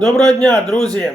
Доброго дня, друзі!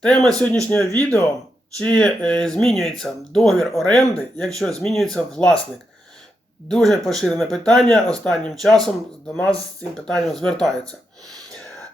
Тема сьогоднішнього відео: чи е, змінюється договір оренди, якщо змінюється власник. Дуже поширене питання. Останнім часом до нас з цим питанням звертаються.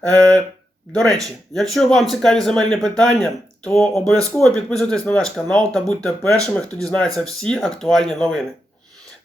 Е, до речі, якщо вам цікаві земельні питання, то обов'язково підписуйтесь на наш канал та будьте першими, хто дізнається всі актуальні новини.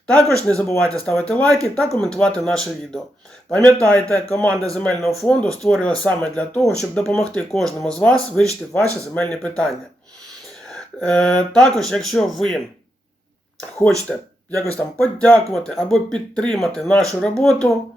Також не забувайте ставити лайки та коментувати наше відео. Пам'ятайте, команда земельного фонду створила саме для того, щоб допомогти кожному з вас вирішити ваші земельні питання. Е, також, якщо ви хочете якось там подякувати або підтримати нашу роботу,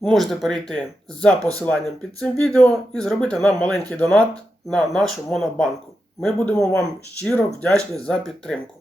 можете перейти за посиланням під цим відео і зробити нам маленький донат на нашу монобанку. Ми будемо вам щиро вдячні за підтримку.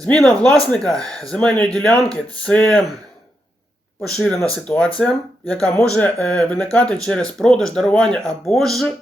Зміна власника земельної ділянки це поширена ситуація, яка може е, виникати через продаж дарування або ж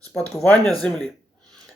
спадкування землі.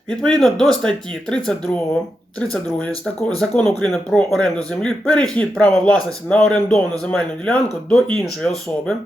Відповідно до статті 32, 32 Закону України про оренду землі, перехід права власності на орендовану земельну ділянку до іншої особи,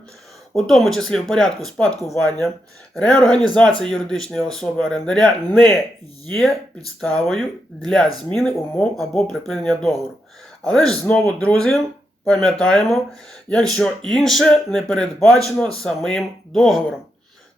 у тому числі в порядку спадкування, реорганізація юридичної особи орендаря не є підставою для зміни умов або припинення договору. Але ж знову, друзі, пам'ятаємо, якщо інше не передбачено самим договором.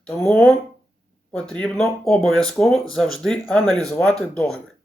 Тому потрібно обов'язково завжди аналізувати договір.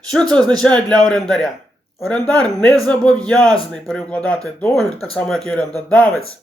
Що це означає для орендаря? Орендар не зобов'язаний переукладати договір, так само як і орендодавець,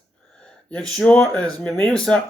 якщо е, змінився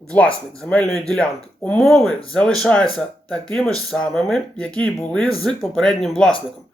власник земельної ділянки. Умови залишаються такими ж самими, які були з попереднім власником.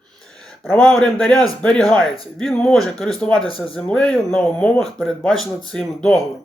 Права орендаря зберігаються. Він може користуватися землею на умовах, передбачено цим договором.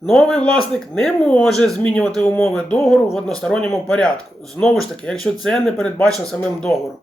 Новий власник не може змінювати умови договору в односторонньому порядку. Знову ж таки, якщо це не передбачено самим договором.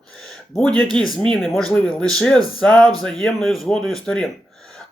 Будь-які зміни можливі лише за взаємною згодою сторін.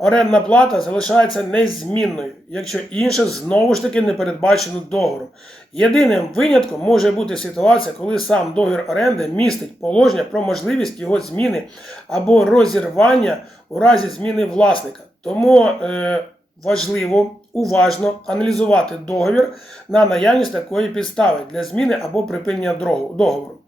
Орендна плата залишається незмінною, якщо інше знову ж таки не передбачено договором. Єдиним винятком може бути ситуація, коли сам договір оренди містить положення про можливість його зміни або розірвання у разі зміни власника. Тому е, важливо уважно аналізувати договір на наявність такої підстави для зміни або припинення договору.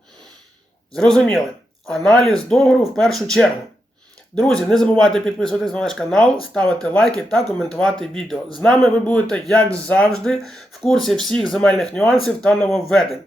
Зрозуміли? Аналіз договору в першу чергу. Друзі, не забувайте підписуватись на наш канал, ставити лайки та коментувати відео. З нами ви будете, як завжди, в курсі всіх земельних нюансів та нововведень.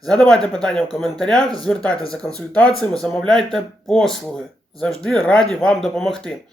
Задавайте питання в коментарях, звертайтеся за консультаціями, замовляйте послуги. Завжди раді вам допомогти.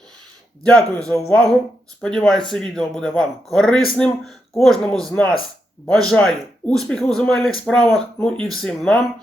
Дякую за увагу. Сподіваюся, це відео буде вам корисним. Кожному з нас бажаю успіху у земельних справах. Ну і всім нам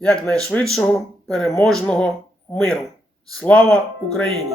якнайшвидшого переможного миру. Слава Україні!